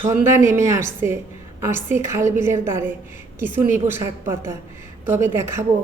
সন্ধ্যা নেমে আসছে, আসছি খাল বিলের দ্বারে। কিছু নিব শাক পাতা তবে দেখাবো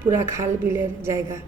পুরা খাল বিলের জায়গা।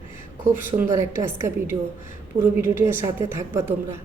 খুব সুন্দর একটা আজকে ভিডিও। পুরো ভিডিওটির সাথে থাকবা তোমরা।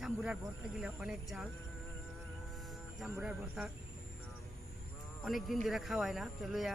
জাম্বুরার ভর্তা গিলা অনেক জাল। জাম্বুরার ভর্তা অনেক দিন ধরে খাওয়ায় না, তো লইয়া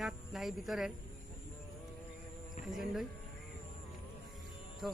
দাঁত নাই ভিতরের। তো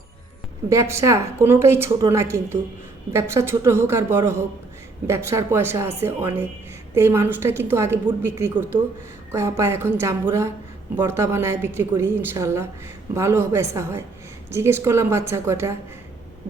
ব্যবসা কোনোটাই ছোট না কিন্তু। ব্যবসা ছোট হোক আর বড় হোক, ব্যবসার পয়সা আছে অনেক। তো এই মানুষটা কিন্তু আগে বুট বিক্রি করতো। কয়, আপা, এখন জাম্বুরা বর্তা বানায় বিক্রি করি ইনশাল্লাহ ভালো বেচা হয়। জিজ্ঞেস করলাম বাচ্চা কটা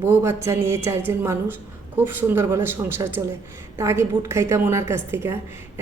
বউ বাচ্চা নিয়ে চারজন মানুষ, খুব সুন্দর বলে সংসার চলে। তা আগে বুট খাইতাম ওনার কাছ থেকে,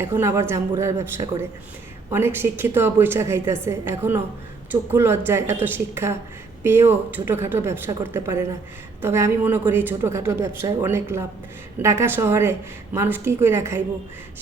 এখন আবার জাম্বুরার ব্যবসা করে। অনেক শিক্ষিত বৈশা খাইতেছে। এখনও চক্ষু লজ্জায় এত শিক্ষা পেয়েও ছোটোখাটো ব্যবসা করতে পারে না। তবে আমি মনে করি ছোটোখাটো ব্যবসায় অনেক লাভ। ঢাকা শহরে মানুষ কী করে খাইব?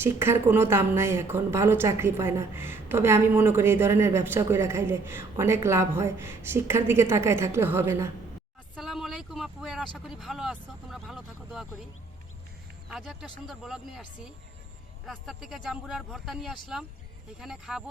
শিক্ষার কোনো দাম নাই এখন, ভালো চাকরি পায় না। তবে আমি মনে করি এই ধরনের ব্যবসা করে খাইলে অনেক লাভ হয়। শিক্ষার দিকে তাকায় থাকলে হবে না। আসসালামু আলাইকুম আপু, এর আশা করি ভালো আছো। তোমরা ভালো থাকো, দোয়া করি। আজ একটা সুন্দর ব্লগ নিয়ে আসছি। রাস্তা থেকে জাম্বুরার ভর্তা নিয়ে আসলাম। এখানে খাব।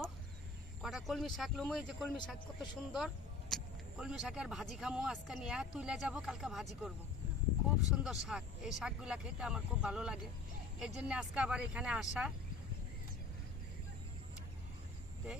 কটা কলমি শাক লমো, এই যে কলমি শাক কত সুন্দর। কলমি শাকের ভাজি খামো, আজকে নিয়ে তুলে যাব, কালকে ভাজি করব। খুব সুন্দর শাক, এই শাকগুলা খেতে আমার খুব ভালো লাগে। এর জন্য আজকে আবার এখানে আসা।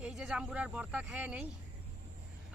এই যে জাম্বুরার ভর্তা খেয়ে নেই,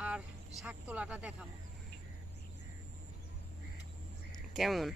আর শাক তোলাটা দেখাবো কেমন?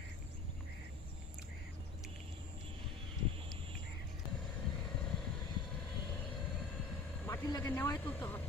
লাগে নেওয়াই তুলতে হবে।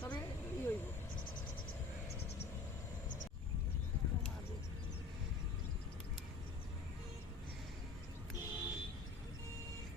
তবে ই হইব।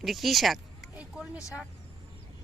এটা কি শাক? এই কলমি শাক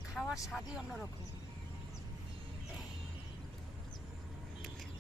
খাওয়ার স্বাদই অন্যরকম।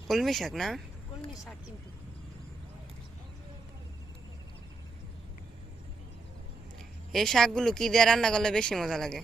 কলমি শাক না? কলমি শাক কিন্তু। এই শাকগুলো কি দিয়ে রান্না করলে বেশি মজা লাগে?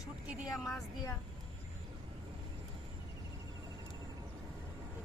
শুটকি দিয়া, মাছ দিয়া।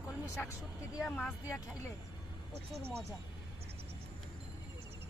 কলমি শাক শুটকি দিয়া, মাছ দিয়া খাইলে প্রচুর মজা।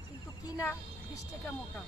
কিন্তু কি না বিশ টাকা মোটা।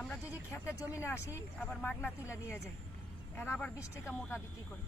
আমরা যদি খেতে জমিনে আসি, আবার মাগনা তুলে নিয়ে যাই। এরা আবার বিশ টাকা মোটা বিক্রি করে।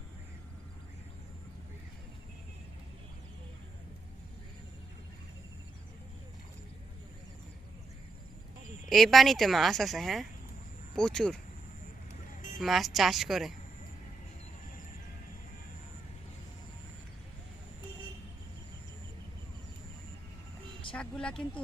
এই পানিতে মাছ আছে হ্যাঁ? প্রচুর। মাছ চাষ করে। শাকগুলা কিন্তু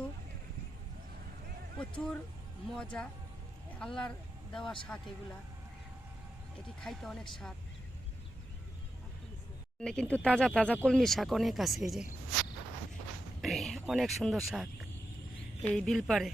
প্রচুর মজা, আল্লাহর দেওয়া শাক এগুলা। এটি খাইতে অনেক স্বাদ। কিন্তু তাজা তাজা কলমি শাক অনেক আছে এই যে। অনেক সুন্দর শাক এই বিলপাড়ে।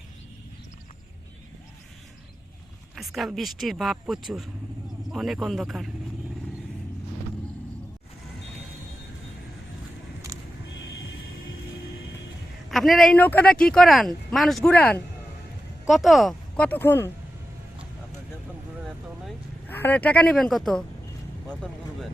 আজকে বৃষ্টির ভাব প্রচুর অনেক অন্ধকার। আপনারা এই নৌকাটা কি করান? মানুষ ঘুরান? কত? কতক্ষণ? আর টাকা নেবেন কত? ঘুরবেন?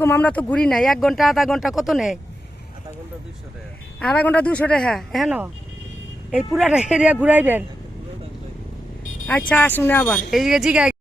কম আমরা তো ঘুরি নাই এক ঘণ্টা আধা ঘণ্টা কত নেয় আধা ঘণ্টা টাকা। দুশো টাকা হ্যাঁ এই পুরাটা এরিয়া ঘুরাইবেন। আচ্ছা আসুন আবার। এই জিগায়।